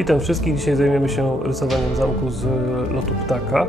Witam wszystkich. Dzisiaj zajmiemy się rysowaniem zamku z lotu ptaka,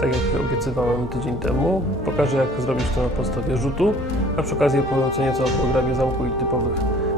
tak jak obiecywałem tydzień temu. Pokażę jak zrobić to na podstawie rzutu, a przy okazji opowiem co nieco o programie zamku i typowych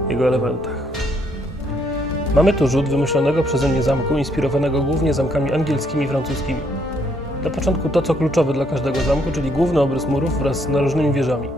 jego elementach. Mamy tu rzut wymyślonego przeze mnie zamku, inspirowanego głównie zamkami angielskimi i francuskimi. Na początku to, co kluczowe dla każdego zamku, czyli główny obrys murów wraz z narożnymi wieżami.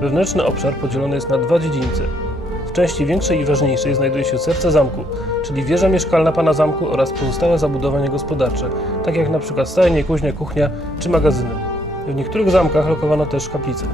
Wewnętrzny obszar podzielony jest na dwa dziedzińce. W części większej i ważniejszej znajduje się serce zamku, czyli wieża mieszkalna pana zamku oraz pozostałe zabudowania gospodarcze, tak jak np. stajnie, kuźnia, kuchnia czy magazyny. W niektórych zamkach lokowano też kaplice.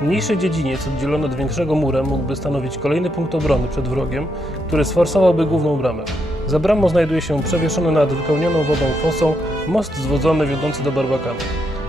Mniejszy dziedziniec oddzielony od większego murem mógłby stanowić kolejny punkt obrony przed wrogiem, który sforsowałby główną bramę. Za bramą znajduje się przewieszony nad wypełnioną wodą fosą most zwodzony wiodący do barbakanu.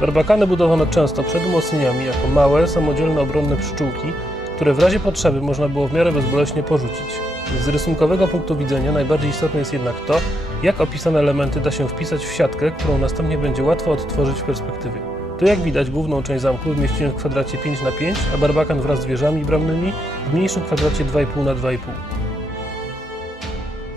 Barbakany budowano często przed umocnieniami jako małe, samodzielne obronne pszczółki, które w razie potrzeby można było w miarę bezboleśnie porzucić. Z rysunkowego punktu widzenia najbardziej istotne jest jednak to, jak opisane elementy da się wpisać w siatkę, którą następnie będzie łatwo odtworzyć w perspektywie. Tu jak widać główną część zamku zmieściłem w kwadracie 5 na 5 a barbakan wraz z wieżami bramnymi w mniejszym kwadracie 2,5 na 2,5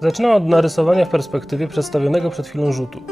Zaczynam od narysowania w perspektywie przedstawionego przed chwilą rzutu.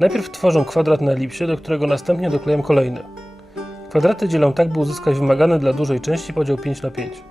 Najpierw tworzę kwadrat na elipsie, do którego następnie doklejam kolejny. Kwadraty dzielę tak, by uzyskać wymagany dla dużej części podział 5 na 5.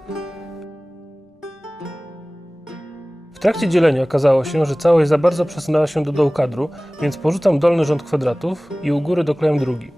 W trakcie dzielenia okazało się, że całość za bardzo przesunęła się do dołu kadru, więc porzucam dolny rząd kwadratów i u góry doklejam drugi.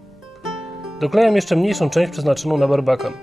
Doklejam jeszcze mniejszą część przeznaczoną na barbakan.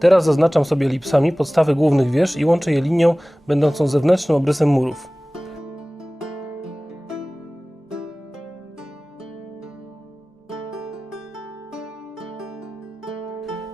Teraz zaznaczam sobie elipsami podstawy głównych wież i łączę je linią będącą zewnętrznym obrysem murów.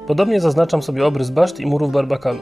Podobnie zaznaczam sobie obrys baszt i murów barbakanu.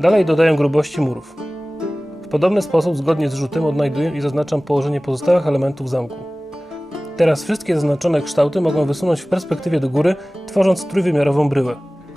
Dalej dodaję grubości murów. W podobny sposób, zgodnie z rzutem, odnajduję i zaznaczam położenie pozostałych elementów zamku. Teraz wszystkie zaznaczone kształty mogą wysunąć w perspektywie do góry, tworząc trójwymiarową bryłę.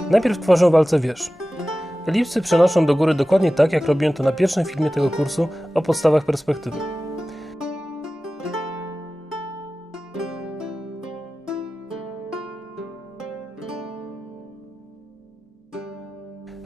Najpierw tworzę walce wież. Elipsy przenoszę do góry dokładnie tak, jak robiłem to na pierwszym filmie tego kursu o podstawach perspektywy.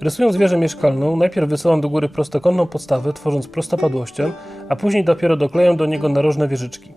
Rysując wieżę mieszkalną, najpierw wysyłam do góry prostokątną podstawę, tworząc prostopadłością, a później dopiero dokleję do niego narożne wieżyczki.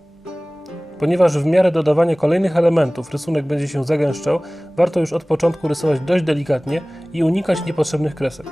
Ponieważ w miarę dodawania kolejnych elementów rysunek będzie się zagęszczał, warto już od początku rysować dość delikatnie i unikać niepotrzebnych kresek.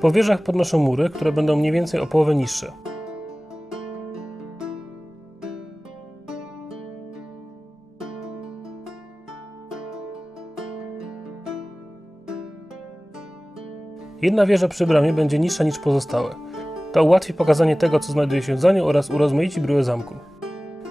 Po wieżach podnoszę mury, które będą mniej więcej o połowę niższe. Jedna wieża przy bramie będzie niższa niż pozostałe. To ułatwi pokazanie tego, co znajduje się za nią oraz urozmaici bryłę zamku.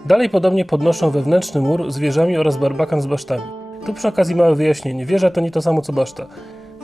Dalej podobnie podnoszę wewnętrzny mur z wieżami oraz barbakan z basztami. Tu przy okazji małe wyjaśnienie. Wieża to nie to samo co baszta.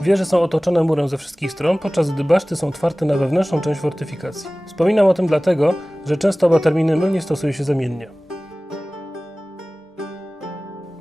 Wieże są otoczone murem ze wszystkich stron, podczas gdy baszty są otwarte na wewnętrzną część fortyfikacji. Wspominam o tym dlatego, że często oba terminy mylnie stosuje się zamiennie.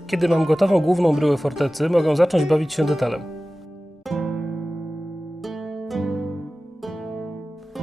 Kiedy mam gotową główną bryłę fortecy, mogę zacząć bawić się detalem.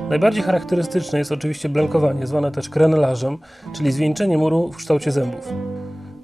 Najbardziej charakterystyczne jest oczywiście blankowanie, zwane też krenelażem, czyli zwieńczenie muru w kształcie zębów.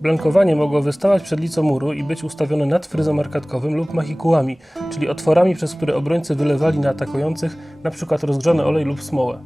Blankowanie mogło wystawać przed licą muru i być ustawione nad fryzem arkatkowym lub machikułami, czyli otworami, przez które obrońcy wylewali na atakujących np. rozgrzany olej lub smołę.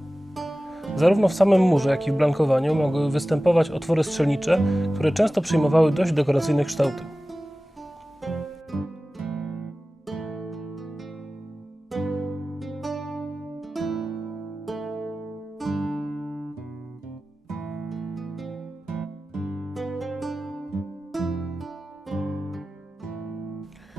Zarówno w samym murze, jak i w blankowaniu mogły występować otwory strzelnicze, które często przyjmowały dość dekoracyjne kształty.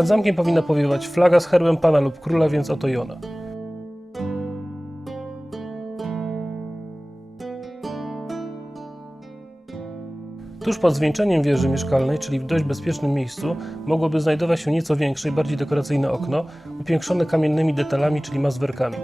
Nad zamkiem powinna powiewać flaga z herbem pana lub króla, więc oto i ona. Tuż pod zwieńczeniem wieży mieszkalnej, czyli w dość bezpiecznym miejscu, mogłoby znajdować się nieco większe i bardziej dekoracyjne okno, upiększone kamiennymi detalami, czyli mazwerkami.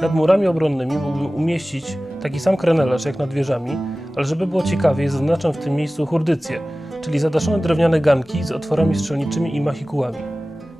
Nad murami obronnymi mógłbym umieścić taki sam krenelarz jak nad wieżami, ale żeby było ciekawiej, zaznaczam w tym miejscu hurdycję, czyli zadaszone drewniane ganki z otworami strzelniczymi i machikułami.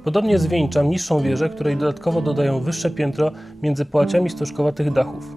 Podobnie zwieńczam niższą wieżę, której dodatkowo dodają wyższe piętro między połaciami stożkowatych dachów.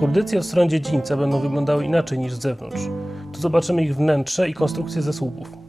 Kurdycje od stron dziedzińca będą wyglądały inaczej niż z zewnątrz. Tu zobaczymy ich wnętrze i konstrukcję ze słupów.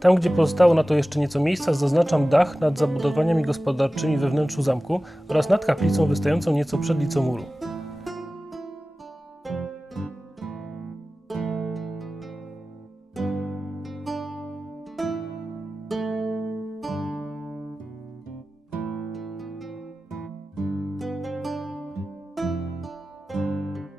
Tam, gdzie pozostało na to jeszcze nieco miejsca, zaznaczam dach nad zabudowaniami gospodarczymi we wnętrzu zamku oraz nad kaplicą wystającą nieco przed licą muru.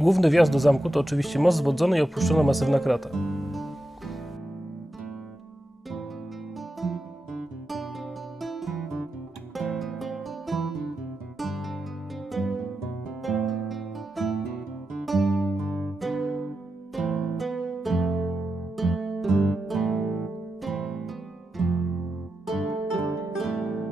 Główny wjazd do zamku to oczywiście most zwodzony i opuszczona masywna krata.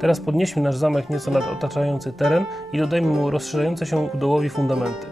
Teraz podnieśmy nasz zamek nieco nad otaczający teren i dodajmy mu rozszerzające się ku dołowi fundamenty.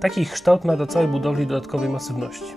Taki kształt nada całej budowli dodatkowej masywności.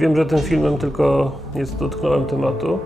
Wiem, że tym filmem tylko nieco dotknąłem tematu,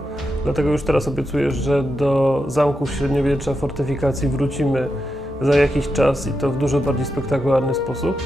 dlatego już teraz obiecuję, że do zamków średniowiecza, fortyfikacji wrócimy za jakiś czas i to w dużo bardziej spektakularny sposób,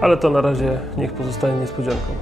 ale to na razie niech pozostanie niespodzianką.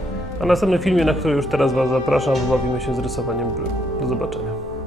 A następnym filmie, na który już teraz Was zapraszam, bawimy się z rysowaniem brył. Do zobaczenia.